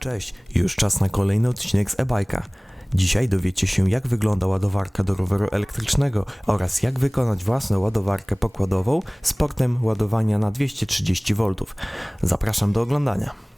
Cześć, już czas na kolejny odcinek z e-bajka. Dzisiaj dowiecie się jak wygląda ładowarka do roweru elektrycznego oraz jak wykonać własną ładowarkę pokładową z portem ładowania na 230 V. Zapraszam do oglądania.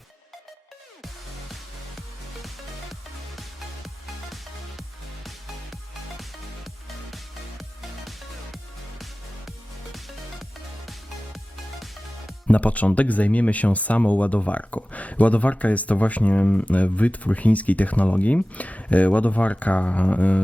Na początek zajmiemy się samą ładowarką. Ładowarka jest to właśnie e, wytwór chińskiej technologii. E, Ładowarka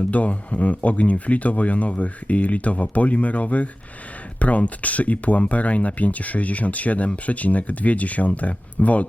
e, do ogniw litowo-jonowych i litowo-polimerowych. Prąd 3,5 A i napięcie 67,2 V.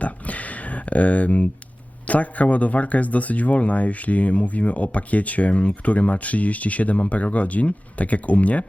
Taka ładowarka jest dosyć wolna, jeśli mówimy o pakiecie, który ma 37 Ah, tak jak u mnie.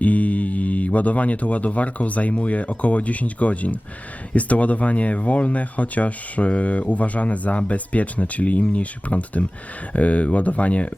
I ładowanie tą ładowarką zajmuje około 10 godzin. Jest to ładowanie wolne, chociaż e, uważane za bezpieczne, czyli im mniejszy prąd, tym e, ładowanie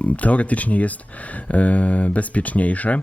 mm, teoretycznie jest e, bezpieczniejsze.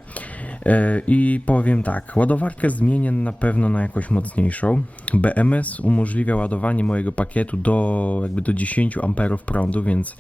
E, I powiem tak, ładowarkę zmienię na pewno na jakąś mocniejszą. BMS umożliwia ładowanie mojego pakietu do jakby do 10 amperów prądu, więc,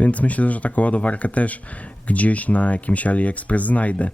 więc myślę, że taką ładowarkę też gdzieś na jakimś AliExpress znajdę.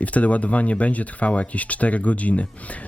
I wtedy ładowanie będzie trwało jakieś 4 godziny.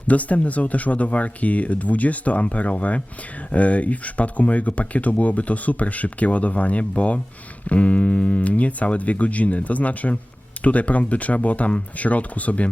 Dostępne są też ładowarki 20 amperowe e, i w przypadku mojego pakietu byłoby to super szybkie ładowanie, bo mm, niecałe 2 godziny. To znaczy Tutaj prąd by trzeba było tam w środku sobie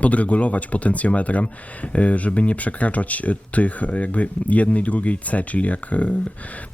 podregulować potencjometrem, y, żeby nie przekraczać y, tych y, jakby jednej, drugiej C, czyli jak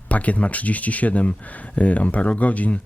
pakiet ma 37 y, amperogodzin,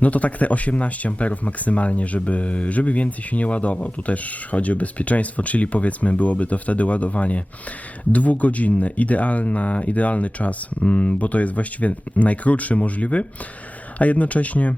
no to tak te 18 amperów maksymalnie, żeby, żeby więcej się nie ładował. Tu też chodzi o bezpieczeństwo, czyli powiedzmy byłoby to wtedy ładowanie dwugodzinne, idealna, idealny czas, mm, bo to jest właściwie najkrótszy możliwy, a jednocześnie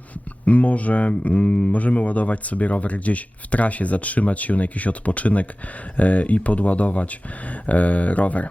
może, mm, możemy ładować sobie rower gdzieś w trasie, zatrzymać się na jakiś odpoczynek e, i podładować e, rower.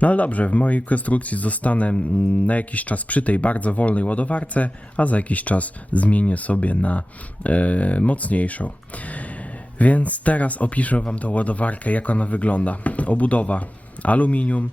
No ale dobrze, w mojej konstrukcji zostanę mm, na jakiś czas przy tej bardzo wolnej ładowarce, a za jakiś czas zmienię sobie na e, mocniejszą. Więc teraz opiszę Wam tą ładowarkę, jak ona wygląda. Obudowa aluminium.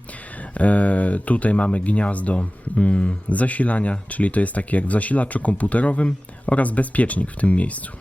E, tutaj mamy gniazdo mm, zasilania, czyli to jest takie jak w zasilaczu komputerowym oraz bezpiecznik w tym miejscu.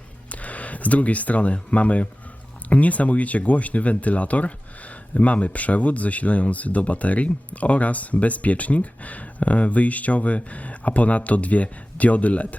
Z drugiej strony mamy niesamowicie głośny wentylator. Mamy przewód zasilający do baterii oraz bezpiecznik e, wyjściowy, a ponadto dwie diody LED.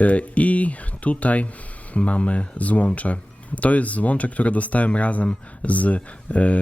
E, I tutaj mamy złącze. To jest złącze, które dostałem razem z e,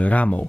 ramą.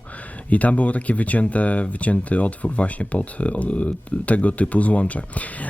I tam było takie wycięte, wycięty otwór właśnie pod e, tego typu złącze.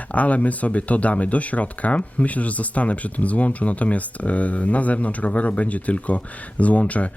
Ale my sobie to damy do środka. Myślę, że zostanę przy tym złączu, natomiast e, na zewnątrz roweru będzie tylko złącze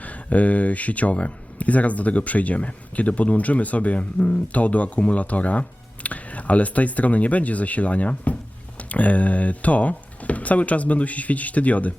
sieciowe. I zaraz do tego przejdziemy. Kiedy podłączymy sobie mm, to do akumulatora, ale z tej strony nie będzie zasilania, to cały czas będą się świecić te diody.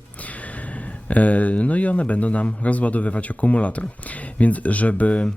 E, No i one będą nam rozładowywać akumulator. Więc żeby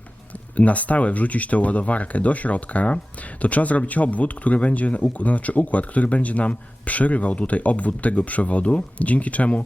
na stałe wrzucić tę ładowarkę do środka, to trzeba zrobić obwód, który będzie, znaczy układ, który będzie nam przerywał tutaj obwód tego przewodu, dzięki czemu e,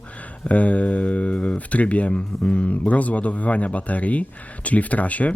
w trybie mm, rozładowywania baterii, czyli w trasie,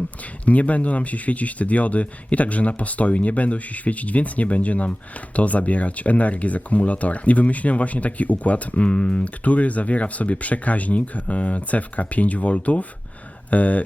nie będą nam się świecić te diody i także na postoju nie będą się świecić, więc nie będzie nam to zabierać energii z akumulatora. I wymyśliłem właśnie taki układ, mm, który zawiera w sobie przekaźnik e, cewka 5V e,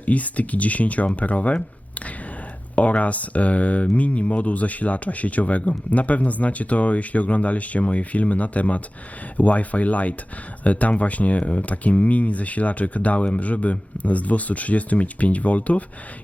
i styki 10 amperowe oraz e, mini moduł zasilacza sieciowego. Na pewno znacie to, jeśli oglądaliście moje filmy na temat Wi-Fi Lite. E, Tam właśnie e, taki mini zasilaczek dałem, żeby z 230 mieć 5 V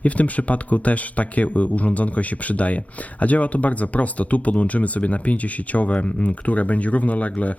i w tym przypadku też takie urządzonko się przydaje. A działa to bardzo prosto. Tu podłączymy sobie napięcie sieciowe, które będzie równolegle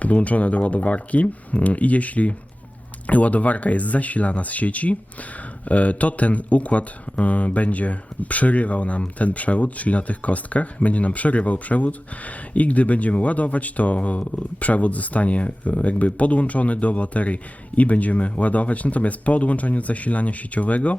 podłączone do ładowarki i jeśli ładowarka jest zasilana z sieci, e, to ten układ e, będzie przerywał nam ten przewód, czyli na tych kostkach, będzie nam przerywał przewód i gdy będziemy ładować, to przewód zostanie e, jakby podłączony do baterii i będziemy ładować. Natomiast po odłączeniu zasilania sieciowego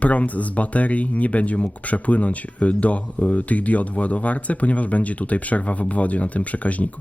prąd z baterii nie będzie mógł przepłynąć do tych diod w ładowarce, ponieważ będzie tutaj przerwa w obwodzie na tym przekaźniku.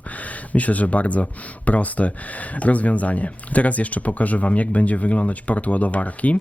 Myślę, że bardzo proste rozwiązanie. Teraz jeszcze pokażę Wam, jak będzie wyglądać port ładowarki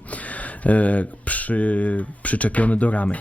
e, przy, przyczepiony do ramy.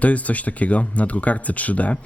To jest coś takiego na drukarce 3D.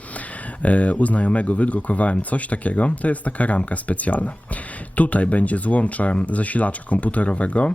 E, U znajomego wydrukowałem coś takiego. To jest taka ramka specjalna. Tutaj będzie złącze zasilacza komputerowego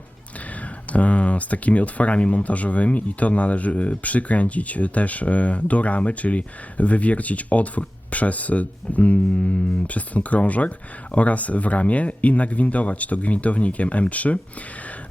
e, z takimi otworami montażowymi i to należy przykręcić też do ramy, czyli wywiercić otwór przez, e, mm, przez ten krążek oraz w ramię i nagwintować to gwintownikiem M3.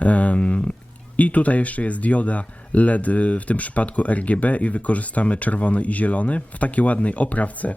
Em, I tutaj jeszcze jest dioda LED, y, w tym przypadku RGB i wykorzystamy czerwony i zielony w takiej ładnej oprawce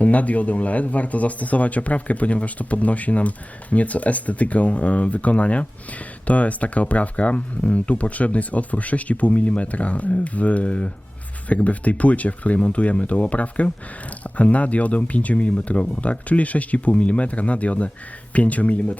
na diodę LED. Warto zastosować oprawkę, ponieważ to podnosi nam nieco estetykę e, wykonania. To jest taka oprawka. Mm, Tu potrzebny jest otwór 6,5 mm w jakby w tej płycie, w której montujemy tą oprawkę, na diodę 5 mm, tak? Czyli 6,5 mm na diodę 5 mm.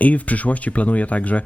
I w przyszłości planuję także,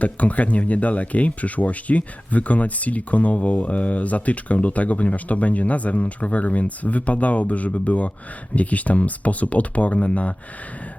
tak konkretnie w niedalekiej przyszłości, wykonać silikonową e, zatyczkę do tego, ponieważ to będzie na zewnątrz roweru, więc wypadałoby, żeby było w jakiś tam sposób odporne na,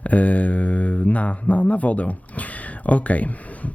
e, na, na, na wodę. Ok,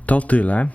to tyle.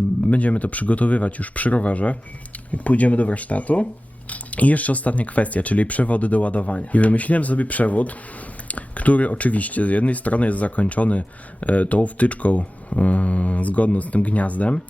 Będziemy to przygotowywać już przy rowerze. Pójdziemy do warsztatu. I jeszcze ostatnia kwestia, czyli przewody do ładowania. I wymyśliłem sobie przewód, który oczywiście z jednej strony jest zakończony e, tą wtyczką e, zgodną z tym gniazdem,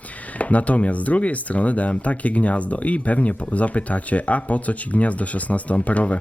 natomiast z drugiej strony dałem takie gniazdo i pewnie zapytacie, a po co ci gniazdo 16-amperowe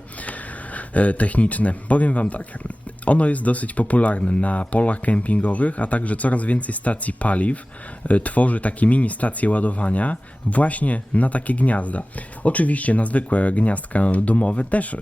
e, techniczne? Powiem wam tak, ono jest dosyć popularne na polach kempingowych, a także coraz więcej stacji paliw e, tworzy takie mini stacje ładowania właśnie na takie gniazda. Oczywiście na zwykłe gniazdka domowe też e,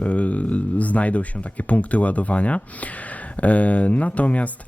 znajdą się takie punkty ładowania. E, Natomiast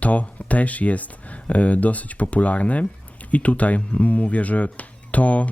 to też jest dosyć popularne i tutaj mówię, że to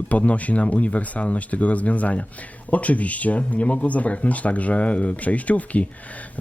y, podnosi nam uniwersalność tego rozwiązania. Oczywiście nie mogą zabraknąć także y, przejściówki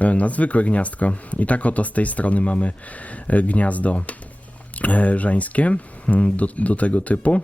y, na zwykłe gniazdko. I tak oto z tej strony mamy gniazdo żeńskie do, do tego typu.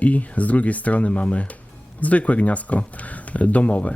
I z drugiej strony mamy zwykłe gniazdko domowe.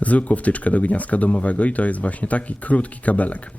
Zwykłą wtyczkę do gniazdka domowego i to jest właśnie taki krótki kabelek.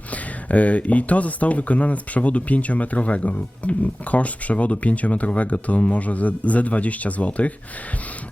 E, I to zostało wykonane z przewodu 5-metrowego. Koszt przewodu 5-metrowego to może ze, ze 20 zł.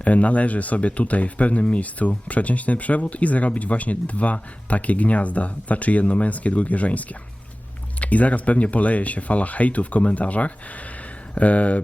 E, Należy sobie tutaj w pewnym miejscu przeciąć ten przewód i zrobić właśnie dwa takie gniazda, znaczy jedno męskie, drugie żeńskie. I zaraz pewnie poleje się fala hejtu w komentarzach, e,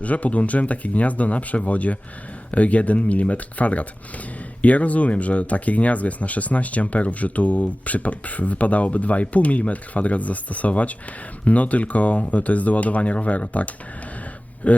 że podłączyłem takie gniazdo na przewodzie e, 1 mm kwadrat. Ja rozumiem, że takie gniazdo jest na 16 amperów, że tu wypadałoby 2,5 mm kwadrat zastosować, no tylko e, to jest do ładowania roweru, tak. E,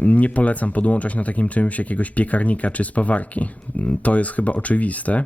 Nie polecam podłączać na takim czymś jakiegoś piekarnika czy spawarki. To jest chyba oczywiste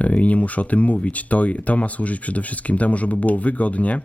e, i nie muszę o tym mówić. To, to ma służyć przede wszystkim temu, żeby było wygodnie,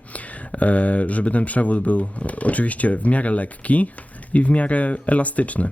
żeby ten przewód był oczywiście w miarę lekki i w miarę elastyczny.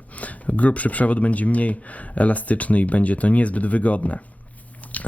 Grubszy przewód będzie mniej elastyczny i będzie to niezbyt wygodne.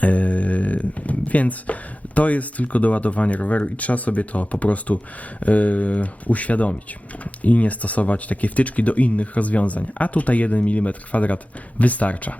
Yy, więc to jest tylko do ładowania roweru i trzeba sobie to po prostu yy, uświadomić i nie stosować takiej wtyczki do innych rozwiązań. A tutaj 1 mm kwadrat wystarcza.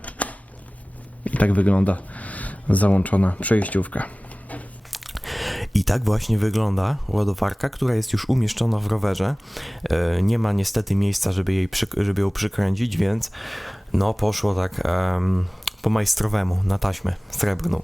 I tak wygląda załączona przejściówka. I tak właśnie wygląda ładowarka, która jest już umieszczona w rowerze. E, Nie ma niestety miejsca, żeby, jej żeby ją przykręcić, więc no poszło tak em, po majstrowemu na taśmę srebrną.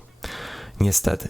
Niestety.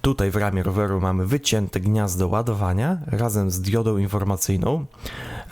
Tutaj w ramie roweru mamy wycięte gniazdo ładowania razem z diodą informacyjną.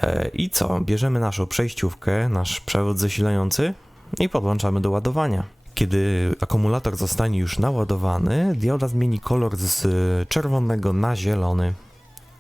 E, I co? Bierzemy naszą przejściówkę, nasz przewód zasilający i podłączamy do ładowania. Kiedy akumulator zostanie już naładowany, dioda zmieni kolor z y, czerwonego na zielony.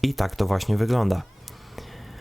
I tak to właśnie wygląda.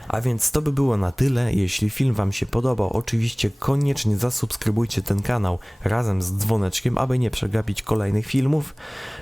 A więc to by było na tyle. Jeśli film Wam się podobał, oczywiście koniecznie zasubskrybujcie ten kanał razem z dzwoneczkiem, aby nie przegapić kolejnych filmów.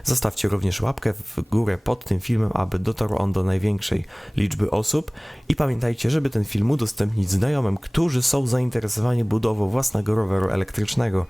Zostawcie również łapkę w górę pod tym filmem, aby dotarł on do największej liczby osób. I pamiętajcie, żeby ten film udostępnić znajomym, którzy są zainteresowani budową własnego roweru elektrycznego.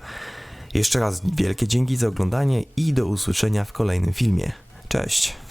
Jeszcze raz wielkie dzięki za oglądanie i do usłyszenia w kolejnym filmie. Cześć!